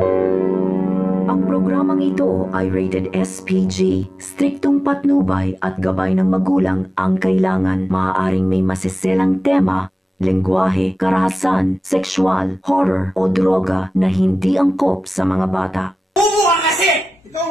Ang programang ito ay rated SPG. Striktong patnubay at gabay ng magulang ang kailangan. Maaaring may masiselang tema, lengguwahe, karahasan, sexual, horror o droga na hindi angkop sa mga bata. Bubo ka kasi! Ikaw,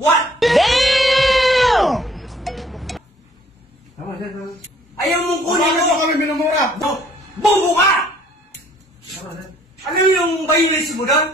What? tama. Ayaw mong kunin Bakit mo mo! kami minumura? Bu- Bubo ka! Tama sir. Ano yung violation mo doon?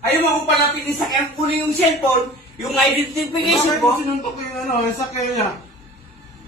Ayaw mo akong palapitin sa kunin yung cellphone, yung identification Bakit mo ko. sinuntok ko yung ano, yung sakya niya?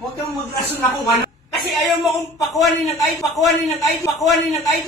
Huwag kang magrason kung ano. Kasi ayaw mo akong pakuhanin ng ID, pakuhanin ng ID, pakuhanin ng ID.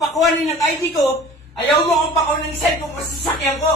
Pakuhanin ng ID ko, ayaw mo akong pakuhanin ng cellphone kasi sasakyan ko.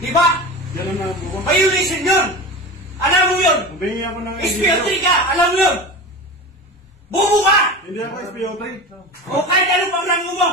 Di ba? Ganun na buko. Violation yun! Alam mo yun! Humingi ako ng SPO3 ka! Alam mo yun! Bubo ka! Hindi ako SPO3. O kahit ano pang rango mo!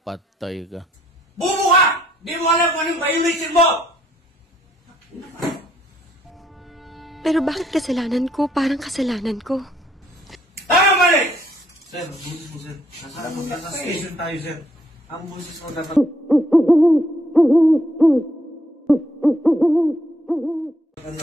Patay ka. Bubo ka! Di mo alam kung anong violation mo! Pero bakit kasalanan ko? Parang kasalanan ko. Tama mali! Sir, busis mo sir. Nasa, nasa station tayo sir. Ang busis mo dapat...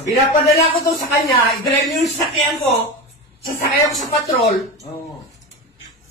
Pinapadala ko to sa kanya, i-drive yung sasakyan ko, sasakyan ko sa patrol. Oo.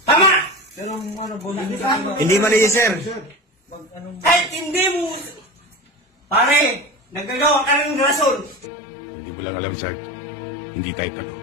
Tama! Pero ano, bulis mo Diba? sir. Hindi mali yun, sir. Anong... Kahit hindi mo... Pare, nagagawa ka ng rason. Hindi mo lang alam, Sarge. Hindi tayo talo.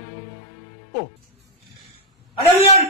Alam mo yun?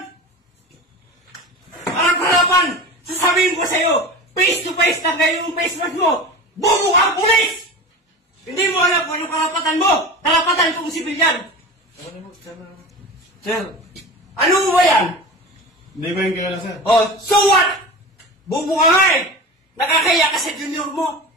Parang harapan, sasabihin ko sa'yo, face to face na kayo yung face mask mo. Bubo ka, pulis! Hindi mo alam kung yung karapatan mo. Karapatan kong sibilyan. Sir, Ano mo ba yan? Hindi ba yung kilala sir? Oh, so what? Bubo ka nga eh. Nakakaya ka sa junior mo.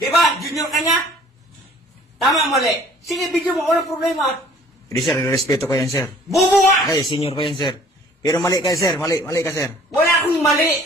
Di ba? Junior ka niya. Tama, mali. Sige, video mo. Walang problema. Hindi, sir. Respeto ko yan, sir. Bubo ka! Okay, senior ko yan, sir. Pero mali ka, sir. Mali, mali ka, sir. Wala akong mali.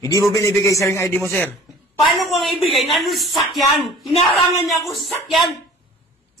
Hindi mo binibigay, sir, yung ID mo, sir. Paano ko nga ibigay? Nandun sa sakyan. Hinarangan niya ako sa sakyan.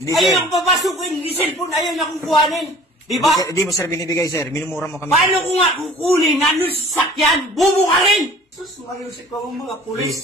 Hindi, sir. Ayaw akong papasukin. Hindi cellphone. Ayaw niya akong kuhanin. Di Hindi, ba? sir, hindi mo, sir, binibigay, sir. Minumura mo kami. Paano ko nga kukunin? Nandun sa sakyan. Bubo ka rin! Sus, mariusip ka mga mga pulis.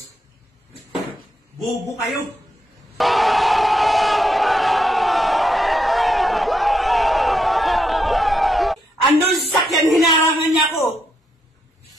Bubo kayo. Andun sa sakyan, hinarangan niya ako.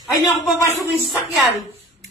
Ayaw niya akong papasukin sa sakyan.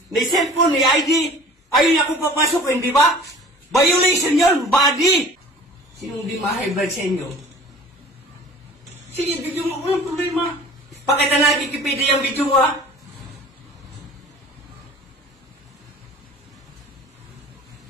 May cellphone, may ID. Ayaw niya akong papasukin, di ba? Violation yon, body. Sinong di ma-high sa inyo? Sige, video mo. Walang problema. Pakita na Wikipedia yung video mo, ha?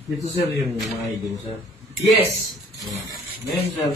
dito sir yung mga ID mo sir. Yes. Ngayon sir,